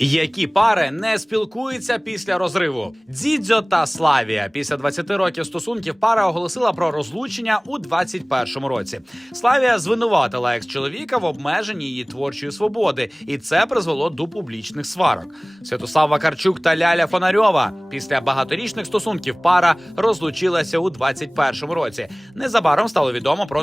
Які пари не спілкуються після розриву? Дзідзьо та Славія після 20 років стосунків пара оголосила про розлучення у 21-му році. Славія звинуватила екс-чоловіка в обмеженні її творчої свободи, і це призвело до публічних сварок. Святослав Вакарчук та Ляля Фонарьова після багаторічних стосунків пара розлучилася у 21-му році. Незабаром стало відомо про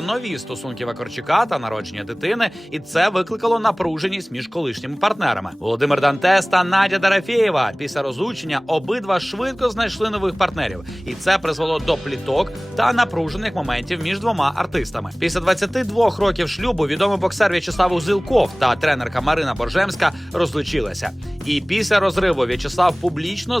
нові стосунки Вакарчука та народження дитини, і це викликало напруженість між колишніми партнерами. Володимир Дантес та Надя Дарафєєва після розлучення обидва швидко знайшли нових партнерів, і це призвело до пліток та напружених моментів між двома артистами. Після 22 років шлюбу відомий боксер В'ячеслав Узилков та тренерка Марина Боржемська розлучилися. І після розриву В'ячеслав публічно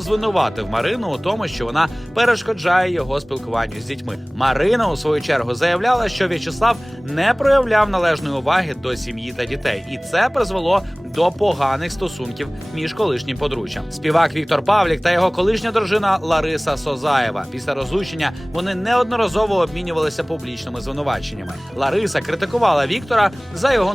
звинуватив Марину у тому, що вона перешкоджає його спілкуванню з дітьми. Марина у свою чергу заявляла, що В'ячеслав не проявляв належної уваги до сім'ї та дітей, і це призвело до поганих стосунків між колишнім подружжям. Співак Віктор Павлік та його колишня дружина Лариса Созаєва. Після розлучення вони неодноразово обмінювалися публічними звинуваченнями. Лариса критикувала Віктора за його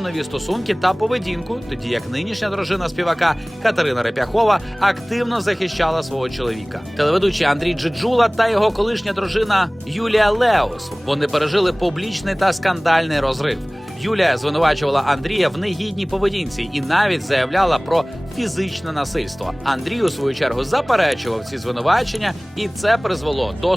нові стосунки та поведінку, тоді як нинішня дружина співака Катерина Репяхова активно захищала свого чоловіка. Телеведучий Андрій Джиджула та його колишня дружина Юлія Леус. Вони пережили публічний та скандальний розрив. Юлія звинувачувала Андрія в негідній поведінці і навіть заявляла про фізичне насильство. Андрій у свою чергу заперечував ці звинувачення, і це призвело до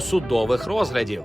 судових розглядів.